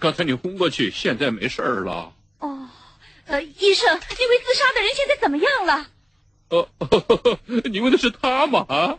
刚才你昏过去，现在没事儿了。哦，呃，医生，那位自杀的人现在怎么样了？哦，呵呵呵你问的是他吗？啊？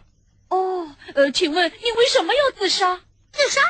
哦，呃，请问你为什么要自杀？自杀？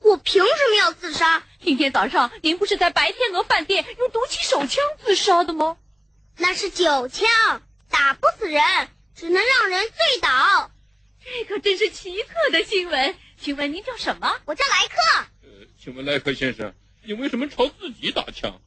我凭什么要自杀？今天早上您不是在白天鹅饭店用毒气手枪自杀的吗？那是酒枪，打不死人，只能让人醉倒。这可真是奇特的新闻。请问您叫什么？我叫莱克。呃，请问赖克先生，你为什么朝自己打枪？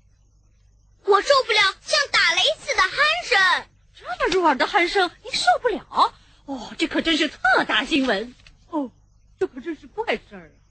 我受不了像打雷似的鼾声。这么入耳的鼾声，您受不了？哦，这可真是特大新闻。哦，这可真是怪事儿啊。嗯。